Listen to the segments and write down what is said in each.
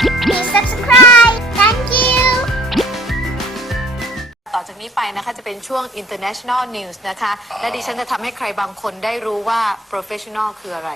Please subscribe Thank you ต่อจากนี้ไปนะคะจะเป็นช่วง international news นะคะ และดิฉันจะทำให้ใครบางคนได้รู้ว่า professional คืออะไร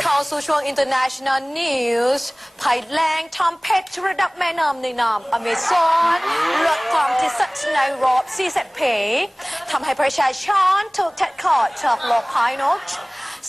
เข้าสู่ช่วง international news ภัยแรงทอมเพชรระดับแม่น้ำในน้ำอเมซอนลดความที่สุดในรอบ40ปีทำให้ประชาชนถูกตัดขาดจากโลกภายนอก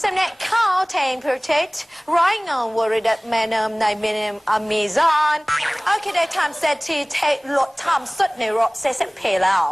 สำนักข่าวเทนประเทศรายงานว่าระดับแม่น้ำในแม่น้ำอเมซอนโอเคได้ทำเสร็จที่เทลดทำสุดในรอบ40ปีแล้ว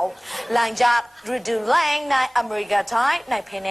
หลังจากฤดูแล้งในอเมริกาใต้ในเพเน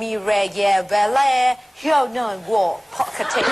มีเรเยเวเล่เฮียวนอนวัวปกติ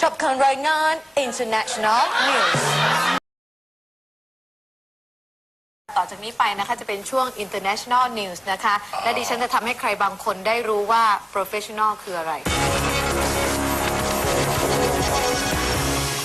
ชอบการรายงาน international news ต่อจากนี้ไปนะคะจะเป็นช่วง international news นะคะ และดิฉันจะทำให้ใครบางคนได้รู้ว่า professional คืออะไร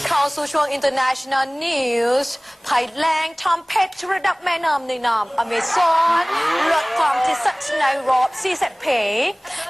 เข้าสู่ช่วง international news ภัยแรงทอมเพชรระดับแม่น้ำในน้ำอเมซอนลดความที่สุดในรอบ40ปี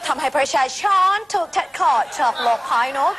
ทำให้ประชาชนถูกตัดขาดจากโลกภายนอก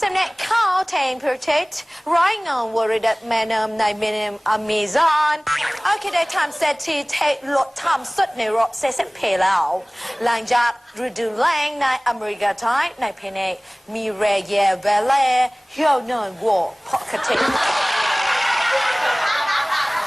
สำนักข่าวเทนประเทศรายงานว่าระดับแม่น้ำในแม่น้ำอเมซอนโอเคได้ทำเสร็จที่เทลดทำสุดในรอบ40ปีแล้ว หลังจากฤดูแล้งในอเมริกาใต้ในเพเนมีเรเยเวเล่เฮียวนอนวัวปกติ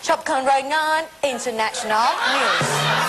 ชอบการรายงาน international news